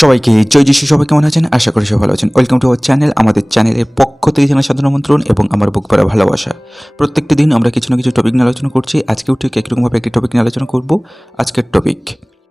সবাইকে জয় যিশু সবাই কেমন আছেন? আশা করি সবাই ভালো আছেন। ওয়েলকাম টু আওয়ার চ্যানেল আমাদের চ্যানেলের পক্ষ থেকে জানা সাধারণ আমন্ত্রণ এবং আমার বুক ভরা ভালোবাসা। প্রত্যেকটি দিন আমরা কিছু না কিছু টপিক নিয়ে আলোচনা করছি। আজকেও ঠিক একরকমভাবে একটি টপিক নিয়ে আলোচনা করব? আজকের টপিক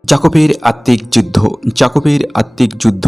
জাকবের আত্মিক যুদ্ধ। জাকবের আত্মিক যুদ্ধ।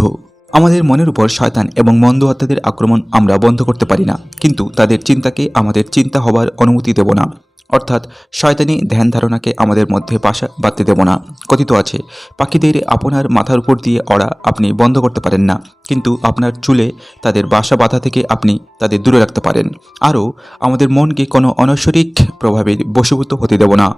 আমাদের মনের উপর শয়তান এবং মন্দ আত্মাদের আক্রমণ আমরা বন্ধ করতে পারি না। কিন্তু তাদের চিন্তাকে আমাদের চিন্তা হবার অনুমতি দেব না। অর্থাৎ শয়তানি ধ্যান ধারণাকে আমাদের মধ্যে বাসা বাঁধতে দেব না। কথিত আছে, পাখিদের আপনার মাথার উপর দিয়ে অড়া আপনি বন্ধ করতে পারেন না, কিন্তু আপনার চুলে তাদের বাসা বাধা থেকে আপনি তাদের দূরে রাখতে পারেন। আরও, আমাদের মনকে কোনো অনৈশ্বরিক প্রভাবের বশীভূত হতে দেব না।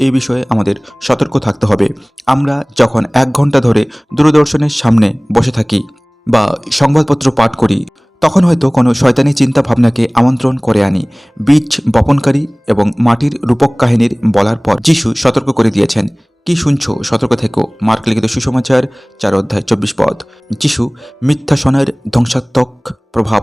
এই বিষয়ে আমাদের সতর্ক থাকতে হবে। আমরা যখন এক ঘণ্টা ধরে দূরদর্শনের সামনে বসে থাকি বা সংবাদপত্র পাঠ করি তখন হয়তো কোনো শয়তানি চিন্তা ভাবনাকে আমন্ত্রণ করে আনি। বীজ বপনকারী এবং মাটির রূপক কাহিনীর বলার পর যিশু সতর্ক করে দিয়েছেন। কি শুনছো? সতর্ক থেকো। মার্ক লিখিত সুসমাচার, চার অধ্যায়, চব্বিশ পদ। যিশু মিথ্যা শোনার ধ্বংসাত্মক প্রভাব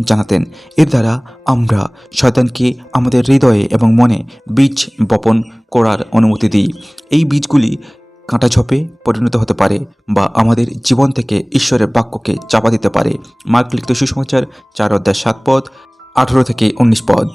জানাতেন। এর দ্বারা আমরা শয়তানকে আমাদের হৃদয়ে এবং মনে বীজ বপন করার অনুমতি দিই। এই বীজগুলি কাঁটা ঝোপে পরিণত হতে পারে বা আমাদের জীবন থেকে ঈশ্বরের বাক্যকে চাপা দিতে পারে। মার্ক লিখিত সুসমাচার, চার অধ্যায় সাত পদ, আঠারো থেকে উনিশ পদ।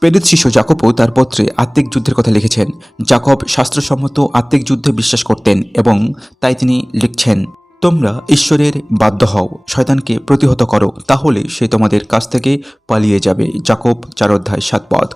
প্রেরিত শিশু জাকবও তার পত্রে আত্মিক যুদ্ধের কথা লিখেছেন। জাকব শাস্ত্রসম্মত আত্মিক যুদ্ধে বিশ্বাস করতেন এবং তাই তিনি লিখছেন, তোমরা ঈশ্বরের বাধ্য হও, শয়তানকে প্রতিহত করো, তাহলে সে তোমাদের কাছ থেকে পালিয়ে যাবে। জাকব, চার অধ্যায় সাত পদ।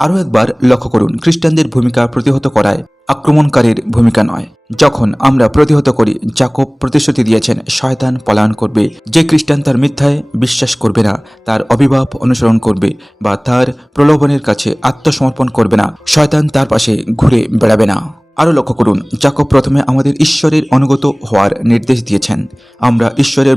আরও একবার লক্ষ্য করুন, খ্রিস্টানদের ভূমিকা প্রতিহত করায় আক্রমণকারীর ভূমিকা নয়। যখন আমরা প্রতিহত করি, জাকব প্রতিশ্রুতি দিয়েছেন, শয়তান পলায়ন করবে। যে খ্রিস্টান তার মিথ্যায় বিশ্বাস করবে না, তার অভিভাব অনুসরণ করবে বা তার প্রলোভনের কাছে আত্মসমর্পণ করবে না, শয়তান তার পাশে ঘুরে বেড়াবে না। আরও লক্ষ্য করুন, জাকব প্রথমে আমাদের ঈশ্বরের অনুগত হওয়ার নির্দেশ দিয়েছেন। আমরা ঈশ্বরের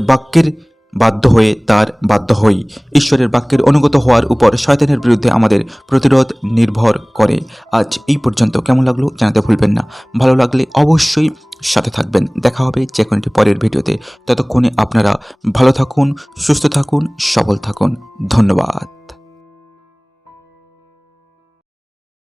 বাক্যের বাধ্য হয়ে তার বাধ্য হই। ঈশ্বরের বাক্যের অনুগত হওয়ার উপর শয়তানের বিরুদ্ধে আমাদের প্রতিরোধ নির্ভর করে। আজ এই পর্যন্ত। কেমন লাগল জানাতে ভুলবেন না। ভালো লাগলে অবশ্যই সাথে থাকবেন। দেখা হবে যে কোনো পরের ভিডিওতে। ততক্ষণে আপনারা ভালো থাকুন, সুস্থ থাকুন, সবল থাকুন। ধন্যবাদ।